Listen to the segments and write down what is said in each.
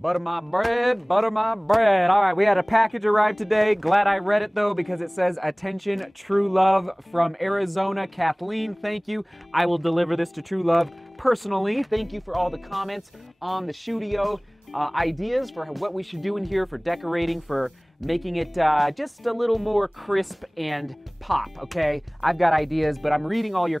Butter my bread, butter my bread. All right, we had a package arrive today. Glad I read it though because it says, Attention, True Love from Arizona. Kathleen, thank you. I will deliver this to True Love personally. Thank you for all the comments on the studio, uh, ideas for what we should do in here for decorating, for making it uh, just a little more crisp and pop, okay? I've got ideas, but I'm reading all your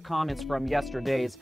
comments from yesterday's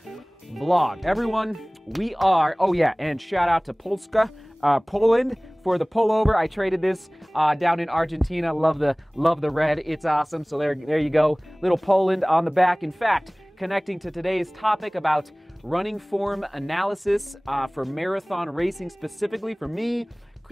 vlog. Everyone, we are, oh yeah, and shout out to Polska uh, Poland for the pullover. I traded this uh, down in Argentina. Love the love the red. It's awesome. So there, there you go. Little Poland on the back. In fact, connecting to today's topic about running form analysis uh, for marathon racing specifically for me.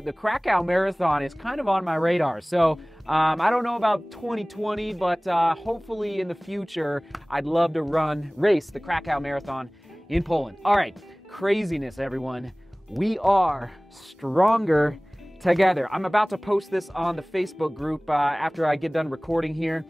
The Krakow Marathon is kind of on my radar. So um, I don't know about 2020, but uh, hopefully in the future, I'd love to run, race the Krakow Marathon in Poland. All right, craziness, everyone we are stronger together. I'm about to post this on the Facebook group uh, after I get done recording here.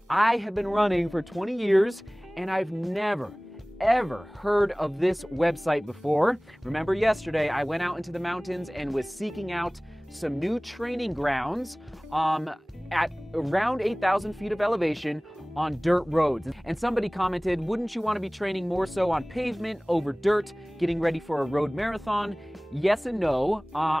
I have been running for 20 years and I've never, ever heard of this website before. Remember, yesterday I went out into the mountains and was seeking out some new training grounds um, at around 8,000 feet of elevation on dirt roads. And somebody commented, wouldn't you want to be training more so on pavement over dirt, getting ready for a road marathon? Yes and no. Uh,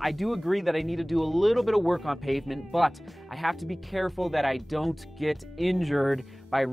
I do agree that I need to do a little bit of work on pavement, but I have to be careful that I don't get injured by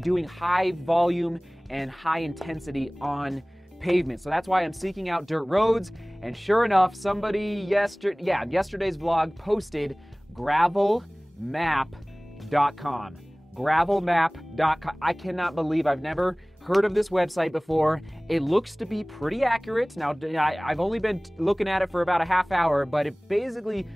doing high volume and high intensity on pavement. So that's why I'm seeking out dirt roads. And sure enough, somebody yesterday, yeah, yesterday's vlog posted gravelmap.com gravelmap.com. I cannot believe I've never heard of this website before. It looks to be pretty accurate. Now, I've only been looking at it for about a half hour, but it basically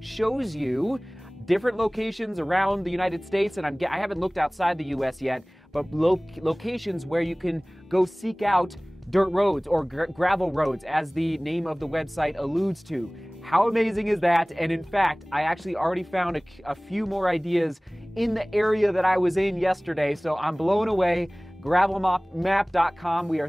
shows you different locations around the United States, and I'm, I haven't looked outside the US yet, but lo locations where you can go seek out dirt roads or gravel roads, as the name of the website alludes to. How amazing is that? And in fact, I actually already found a, a few more ideas in the area that I was in yesterday, so I'm blown away. Gravelmap.com. We are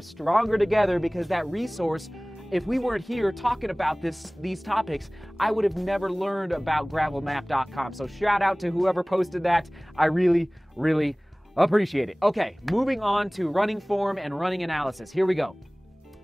stronger together because that resource if we weren't here talking about this these topics, I would have never learned about gravelmap.com. So shout out to whoever posted that. I really, really appreciate it. Okay, moving on to running form and running analysis. Here we go.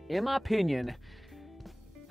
In my opinion,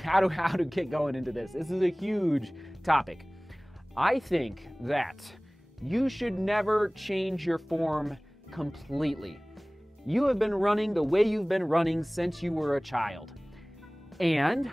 how to how to get going into this. This is a huge topic. I think that you should never change your form completely. You have been running the way you've been running since you were a child. And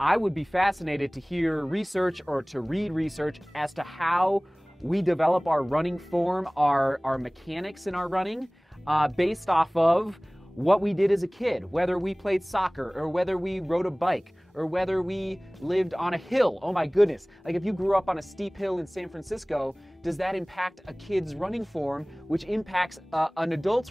I would be fascinated to hear research or to read research as to how we develop our running form, our, our mechanics in our running, uh, based off of what we did as a kid, whether we played soccer or whether we rode a bike or whether we lived on a hill. Oh my goodness. Like if you grew up on a steep hill in San Francisco, does that impact a kid's running form, which impacts uh, an adult's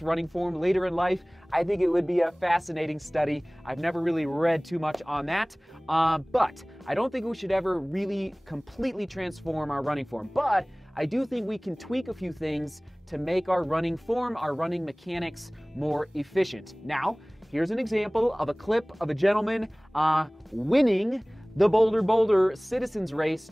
running form later in life? I think it would be a fascinating study. I've never really read too much on that, uh, but I don't think we should ever really completely transform our running form. But I do think we can tweak a few things to make our running form, our running mechanics more efficient. Now, here's an example of a clip of a gentleman uh, winning the Bolder Boulder Citizens Race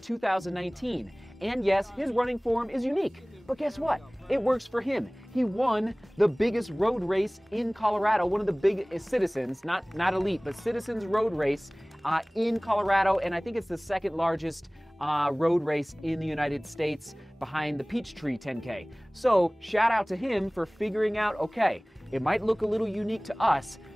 2019. And yes, his running form is unique. But guess what? It works for him. He won the biggest road race in Colorado, one of the big citizens, not, not elite, but citizens road race uh, in Colorado. And I think it's the second largest uh, road race in the United States behind the Peachtree 10K. So shout out to him for figuring out, okay, it might look a little unique to us,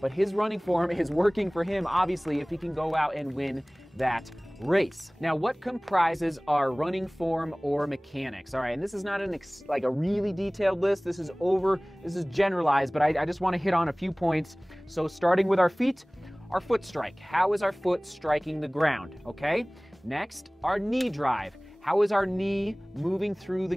but his running form is working for him, obviously, if he can go out and win that race. Now, what comprises our running form or mechanics? All right, and this is not an like a really detailed list. This is over, this is generalized, but I, I just want to hit on a few points. So starting with our feet, our foot strike. How is our foot striking the ground, okay? Next, our knee drive. How is our knee moving through the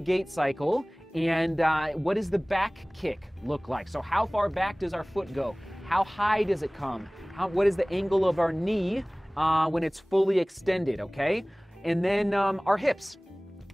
gait cycle? And uh, what does the back kick look like? So how far back does our foot go? How high does it come? How, what is the angle of our knee uh, when it's fully extended, okay? And then um, our hips.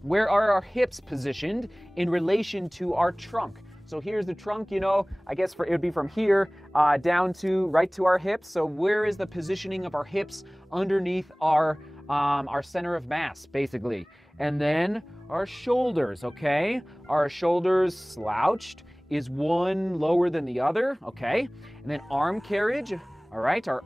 Where are our hips positioned in relation to our trunk? So here's the trunk, you know, I guess for, it would be from here uh, down to right to our hips. So where is the positioning of our hips underneath our um, our center of mass, basically. And then our shoulders, okay? Our shoulders slouched. Is one lower than the other, okay? And then arm carriage, all right? Our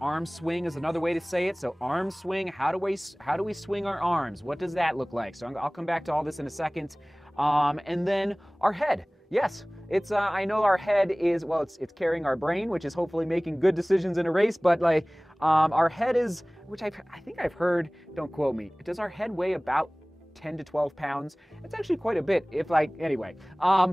arm swing is another way to say it. So arm swing, how do we, how do we swing our arms? What does that look like? So I'll come back to all this in a second. Um, and then our head, yes, it's uh, I know our head is well, it's it's carrying our brain, which is hopefully making good decisions in a race. But like um, our head is, which I I think I've heard. Don't quote me. Does our head weigh about 10 to 12 pounds. It's actually quite a bit if like, anyway. Um,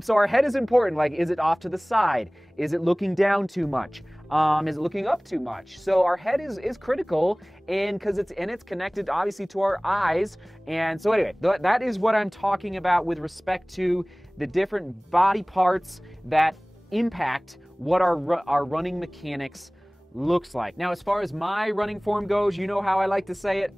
so our head is important. Like, is it off to the side? Is it looking down too much? Um, is it looking up too much? So our head is, is critical and because it's, and it's connected obviously to our eyes. And so anyway, th that is what I'm talking about with respect to the different body parts that impact what our, our running mechanics looks like. Now, as far as my running form goes, you know how I like to say it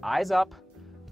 eyes up,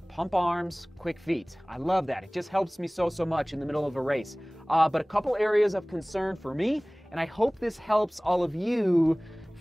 pump arms, quick feet. I love that. It just helps me so, so much in the middle of a race. Uh, but a couple areas of concern for me, and I hope this helps all of you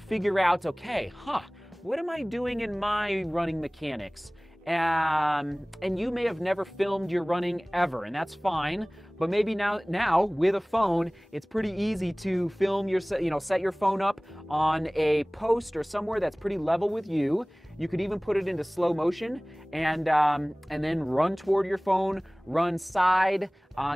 figure out okay, huh, what am I doing in my running mechanics? Um, and you may have never filmed your running ever, and that's fine. But maybe now, now with a phone, it's pretty easy to film your, you know, set your phone up on a post or somewhere that's pretty level with you. You could even put it into slow motion and um, and then run toward your phone, run side, uh,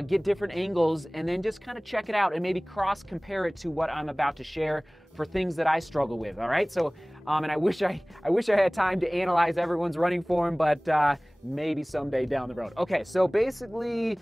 get different angles, and then just kind of check it out and maybe cross compare it to what I'm about to share for things that I struggle with. All right, so um, and I wish I I wish I had time to analyze everyone's running form, but uh, maybe someday down the road. Okay, so basically,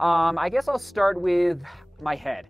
um, I guess I'll start with my head.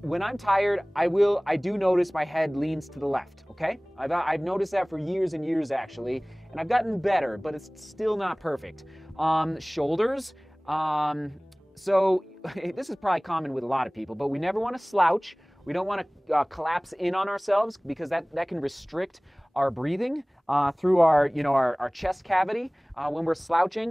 When I'm tired, I will I do notice my head leans to the left. Okay, I've I've noticed that for years and years actually, and I've gotten better, but it's still not perfect. Um, shoulders. Um, so this is probably common with a lot of people, but we never want to slouch. We don't want to uh, collapse in on ourselves because that, that can restrict our breathing uh, through our, you know, our, our chest cavity uh, when we're slouching.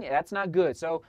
That's not good. So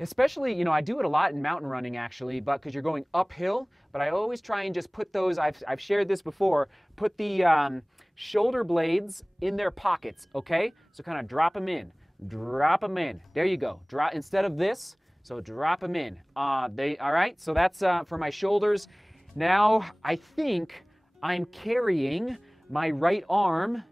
especially, you know, I do it a lot in mountain running actually, but because you're going uphill, but I always try and just put those, I've, I've shared this before, put the um, shoulder blades in their pockets, okay? So kind of drop them in, drop them in. There you go. Drop Instead of this, so drop them in. Uh, they, all right, so that's uh, for my shoulders. Now I think I'm carrying my right arm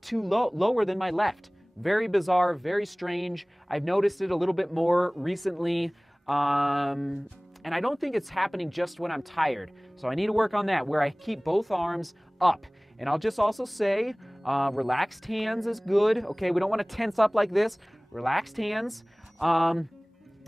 too low, lower than my left. Very bizarre, very strange. I've noticed it a little bit more recently. Um, and I don't think it's happening just when I'm tired. So I need to work on that, where I keep both arms up. And I'll just also say, uh, relaxed hands is good. Okay, we don't want to tense up like this. Relaxed hands. Um,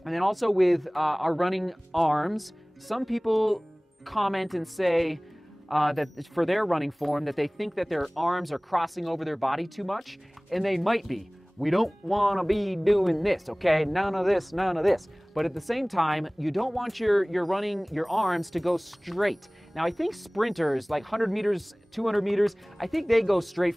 and then also with uh, our running arms, some people comment and say uh, that for their running form that they think that their arms are crossing over their body too much, and they might be. We don't want to be doing this, okay? None of this, none of this. But at the same time, you don't want your, your running, your arms to go straight. Now, I think sprinters, like 100 meters, 200 meters, I think they go straight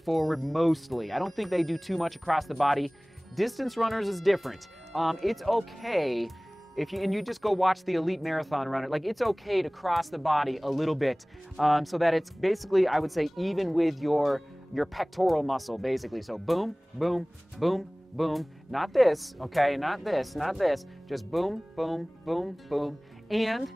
forward mostly. I don't think they do too much across the body. Distance runners is different. Um, it's okay if you and you just go watch the elite marathon runner, like it's okay to cross the body a little bit, um, so that it's basically I would say even with your your pectoral muscle, basically. So boom, boom, boom, boom. Not this, okay? Not this, not this. Just boom, boom, boom, boom, and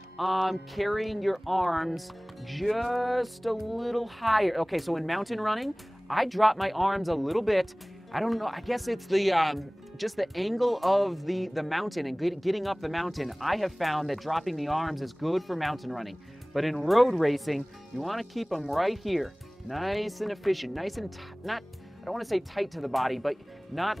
um, carrying your arms just a little higher. Okay, so in mountain running, I drop my arms a little bit. I don't know. I guess it's the um, just the angle of the, the mountain and get, getting up the mountain, I have found that dropping the arms is good for mountain running. But in road racing, you want to keep them right here, nice and efficient, nice and not, I don't want to say tight to the body, but not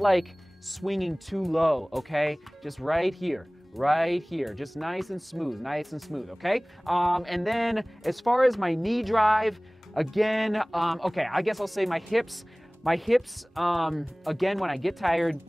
like swinging too low, okay? Just right here, right here, just nice and smooth, nice and smooth, okay? Um, and then as far as my knee drive, again, um, okay, I guess I'll say my hips. My hips, um, again, when I get tired,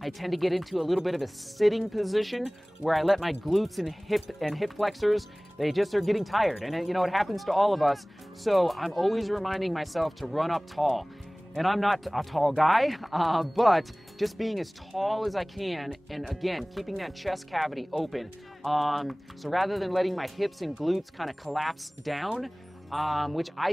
I tend to get into a little bit of a sitting position where I let my glutes and hip and hip flexors, they just are getting tired. And it, you know, it happens to all of us. So I'm always reminding myself to run up tall. And I'm not a tall guy, uh, but just being as tall as I can, and again, keeping that chest cavity open. Um, so rather than letting my hips and glutes kind of collapse down, um, which I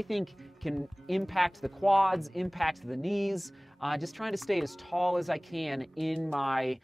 think can impact the quads, impact the knees, uh, just trying to stay as tall as I can in my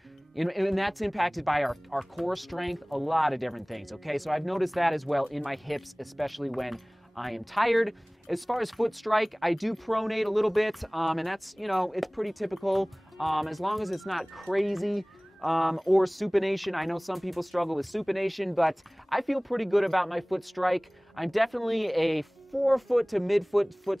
and, and, that's impacted by our, our core strength, a lot of different things, okay? So I've noticed that as well in my hips, especially when I am tired. As far as foot strike, I do pronate a little bit, um, and that's, you know, it's pretty typical. Um, as long as it's not crazy, um, or supination. I know some people struggle with supination, but I feel pretty good about my foot strike. I'm definitely a forefoot to mid foot foot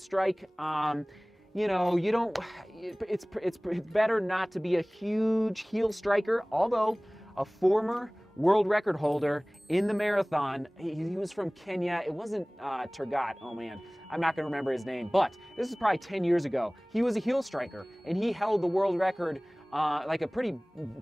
strike. Um, you know, you don't, it's, it's better not to be a huge heel striker, although a former world record holder in the marathon. He, he was from Kenya. It wasn't uh, Tergat. Oh man, I'm not going to remember his name, but this is probably 10 years ago. He was a heel striker and he held the world record uh, like a pretty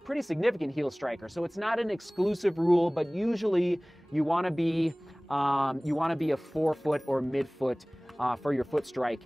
pretty significant heel striker. So it's not an exclusive rule, but usually you want to be um, you want to be a forefoot or mid foot uh, for your foot strike.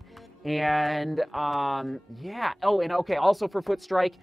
And um, yeah, oh, and okay, also for foot strike,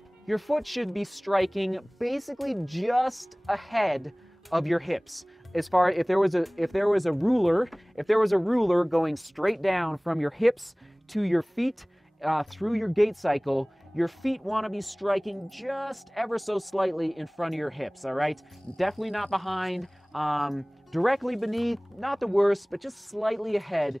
your foot should be striking basically just ahead of your hips. As far if there was a if there was a ruler, if there was a ruler going straight down from your hips to your feet uh, through your gait cycle, your feet want to be striking just ever so slightly in front of your hips, all right? Definitely not behind, um, directly beneath, not the worst, but just slightly ahead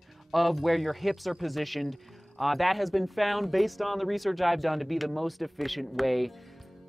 of where your hips are positioned. Uh, that has been found, based on the research I've done, to be the most efficient way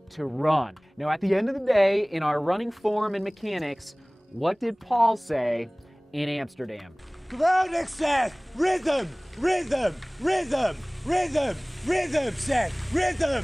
to run. Now, at the end of the day, in our running form and mechanics, what did Paul say in Amsterdam? Ground excess, rhythm, rhythm, rhythm, rhythm, rhythm, set, rhythm.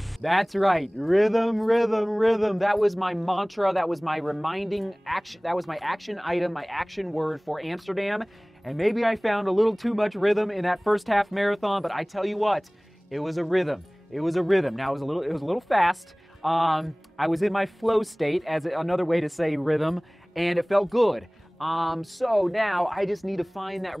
That's right. Rhythm, rhythm, rhythm. That was my mantra. That was my reminding action. That was my action item, my action word for Amsterdam. And maybe I found a little too much rhythm in that first half marathon, but I tell you what, it was a rhythm. It was a rhythm. Now it was a little it was a little fast. Um, I was in my flow state as another way to say rhythm, and it felt good. Um, so now I just need to find that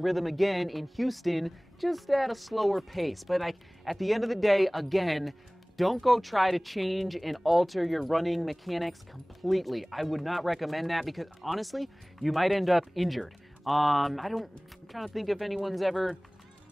rhythm again in Houston just at a slower pace. But like at the end of the day, again, don't go try to change and alter your running mechanics completely. I would not recommend that because honestly, you might end up injured. Um, I don't, I'm trying to think if anyone's ever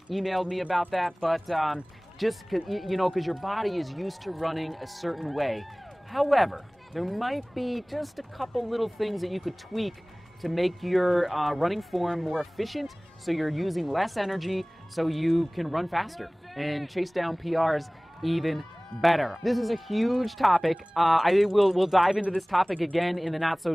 emailed me about that, but um, just, you know, because your body is used to running a certain way. However, there might be just a couple little things that you could tweak to make your uh, running form more efficient so you're using less energy so you can run faster and chase down PRs even better. This is a huge topic. Uh, I will we'll dive into this topic again in the not so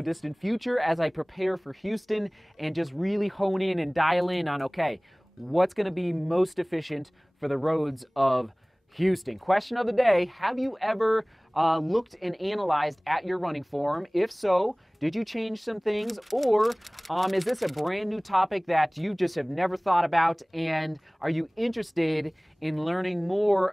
distant future as I prepare for Houston and just really hone in and dial in on okay, what's going to be most efficient for the roads of Houston. Question of the day Have you ever uh, looked and analyzed at your running form? If so, did you change some things? Or um, is this a brand new topic that you just have never thought about? And are you interested in learning more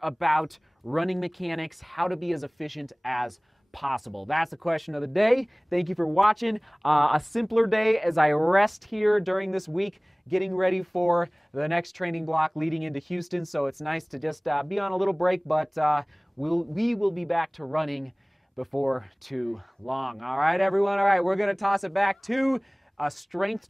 about running mechanics, how to be as efficient as possible? That's the question of the day. Thank you for watching. Uh, a simpler day as I rest here during this week, getting ready for the next training block leading into Houston. So it's nice to just uh, be on a little break, but uh, we'll, we will be back to running before too long. All right, everyone. All right, we're going to toss it back to a strength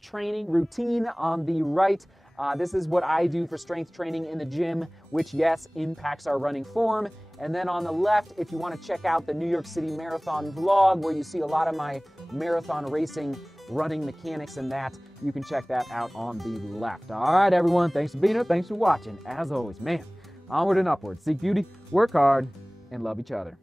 training routine on the right. Uh, this is what I do for strength training in the gym, which, yes, impacts our running form. And then on the left, if you want to check out the New York City Marathon vlog, where you see a lot of my marathon racing running mechanics and that, you can check that out on the left. All right, everyone. Thanks for being here. Thanks for watching. As always, man, onward and upward. Seek beauty, work hard, and love each other.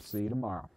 See you tomorrow.